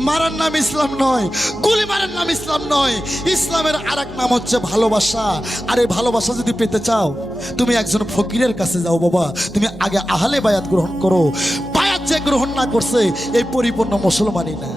মারার নাম ইসলাম নয়, গুলি মারার নাম ইসলাম নয়। ইসলামের আর নাম হচ্ছে ভালোবাসা। আর এই ভালোবাসা যদি পেতে চাও, তুমি একজন ফকিরের কাছে যাও বাবা। তুমি আগে আহলে বায়াত গ্রহণ করো। বায়াত যে গ্রহণ না করছে, এই পরিপূর্ণ মুসলমানই না।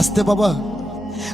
আসতে বাবা।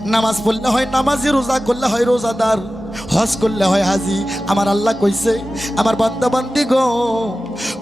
নামাজ পড়লে হয় নামাজি, রোজা করলে হয় রোজাদার, হজ করলে হয় হাজি। আমার আল্লাহ কইছে, আমার বান্দা, বান্দি গো,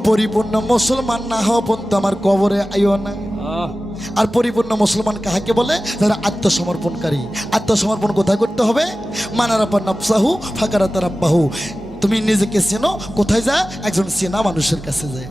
পরিপূর্ণ মুসলমান না হওয়া পর্যন্ত আমার কবরে আইও না। আর পরিপূর্ণ মুসলমান কাহাকে বলে? যারা আত্মসমর্পণকারী। আত্মসমর্পণ কোথায় করতে হবে? মানারাপা নাফসাহু ফাঁকারা তারাপ্পাহু তুমি নিজেকে চেনো, কোথায় যা একজন চেনা মানুষের কাছে যায়।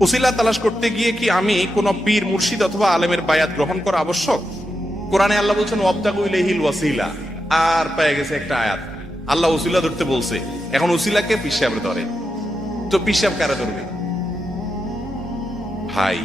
উসিলা তালাশ করতে গিয়ে কি আমি কোন পীর, মুর্শিদ অথবা আলেমের বায়াত গ্রহণ করা আবশ্যক? কোরআনে আল্লাহ বলছেন, ওয়াবতাগু ইলাইহিল ওয়াসিলা। আর পেয়ে গেছে একটা আয়াত। আল্লাহ উসিলা ধরতে বলছে, এখন উসিলাকে পিসাবে ধরে। তো পিসাব কারা ধরবে? ভাই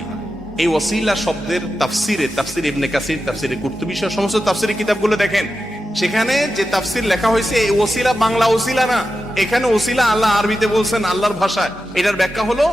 এই ওসিলা শব্দের তাফসিরে, তাফসির ইবনে কাসির, তাফসিরে কুর্তুবী সহ সমস্ত তাফসিরের কিতাবগুলো দেখেন। সেখানে যে তাফসির লেখা হয়েছে, এই ওসিলা বাংলা ওসিলা না, এখানে ওসিলা আল্লাহ আরবিতে বলছেন আল্লাহর ভাষায়। এটার ব্যাখ্যা হলো,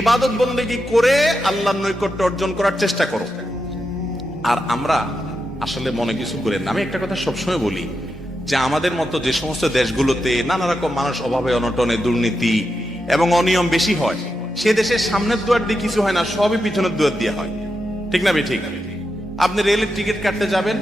ইবাদত বন্দেগী করে আল্লাহর নৈকট্য অর্জন করার চেষ্টা করো। আর আমরা আসলে মনে কিছু করেন না। আমি একটা কথা সবসময় বলি যে আমাদের মতো যে সমস্ত দেশগুলোতে নানা রকম মানুষ অভাবে, অনটনে দুর্নীতি এবং অনিয়ম বেশি হয় সে দেশের সামনের দুয়ার দিয়ে কিছু হয় না, সবই পিছনের দুয়ার দিয়ে হয়। ঠিক না ঠিক? আপনি রেলের টিকিট কাটতে যাবেন,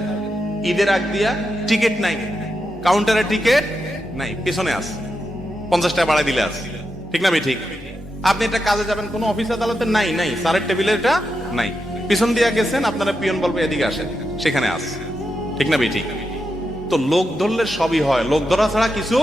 ঈদের আগ দিয়া টিকিট নাই, কাউন্টারে টিকিট নাই, পেছনে আস, পঞ্চাশ টাকা বাড়াই দিলে আস। ঠিক না ঠিক? আপনি একটা কাজে যাবেন, কোনো অফিস আদালতে? নাই নাই, স্যারের টেবিলে এটা নাই। পিছন দিয়ে গেছেন, আপনারা পিয়ন বলবে এদিকে আসেন, সেখানে আস। ঠিক না ঠিক? তো লোক ধরলে সবই হয়, লোক ধরা ছাড়া কিছু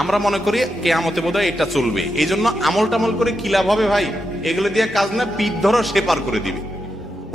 আমরা মনে করি কেয়ামতে বোধ এটা চলবে। এই জন্য আমল টামল করে কি লাভ হবে ভাই? এগুলো দিয়ে কাজ না, পিঠ ধরো, সে পার করে দিবে।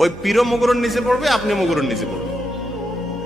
ওই পীরও মুগুরের নিচে পড়বে, আপনি মুগুরের নিচে পড়বে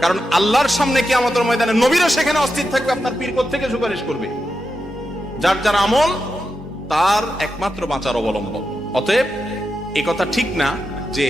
কারণ আল্লাহর সামনে কি আমাদের ময়দানে নবীরও সেখানে অস্থির থাকবে, আপনার পীর থেকে সুপারিশ করবে? যার যার আমল, তার একমাত্র বাঁচার অবলম্বন। অতএব এ কথা ঠিক না যে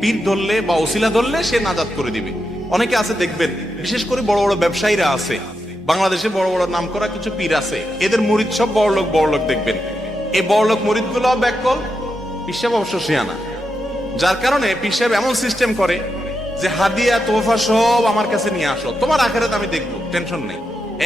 পীর ধরলে বা ওসিলা ধরলে সে নাজাত করে দিবে। অনেকে আছে, দেখবেন, বিশেষ করে বড় বড় ব্যবসায়ীরা আছে বাংলাদেশে বড় বড় নাম করা কিছু পীর আছে। এদের মুরিদ সব বড় লোক বড় লোক দেখবেন। এই বড় লোক মুরিদগুলো ব্যাককল পিসাব অবশ্য শিয়ানা। যার কারণে পিসাব এমন সিস্টেম করে যে হাদিয়া তোফা সব আমার কাছে নিয়ে আসো। তোমার আখেরাত আমি দেখব, টেনশন নেই।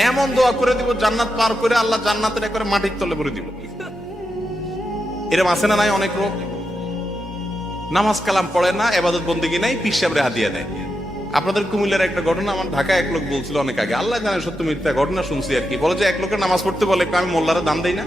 এমন দোয়া করে দিব, জান্নাত পার করে আল্লাহ জান্নাতের একবারে মাটির তলে ভরে দিব। এরম আছে না নাই অনেক লোক নামাজ কালাম পড়ে না, এবাদত বন্দিগি নাই, পিসাবরে হাদিয়া দেয়। আপনাদের কুমিল্লার একটা ঘটনা, আমার ঢাকায় এক লোক বলছিল অনেক আগে, আল্লাহ জানে সত্য মিথ্যা ঘটনা শুনছি আর কি। বলে যে এক লোকের নামাজ পড়তে বলে আমি মোল্লারে দান দেই না?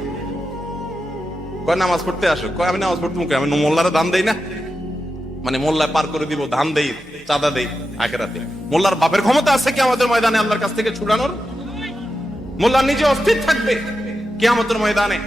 কয়, নামাজ পড়তে আসো। কয়, আমি নামাজ পড়তে মুখে, আমি মোল্লারে দান দেই না? মানে মোল্লা পার করে দিব, ধান দেই, চাঁদা দেই আখেরাতে মোল্লার বাপের ক্ষমতা আছে কি আমাদের ময়দানে আল্লাহর কাছ থেকে ছুড়ানোর? মোল্লা নিজে অস্থির থাকবে কেয়ামতের ময়দানে।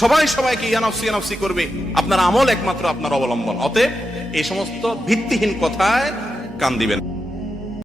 সবাই সবাইকে ইয়ানফসি ইয়ানফসি করবে। আপনার আমল একমাত্র আপনার অবলম্বন। অতএব এই সমস্ত ভিত্তিহীন কথায় কান দিবেন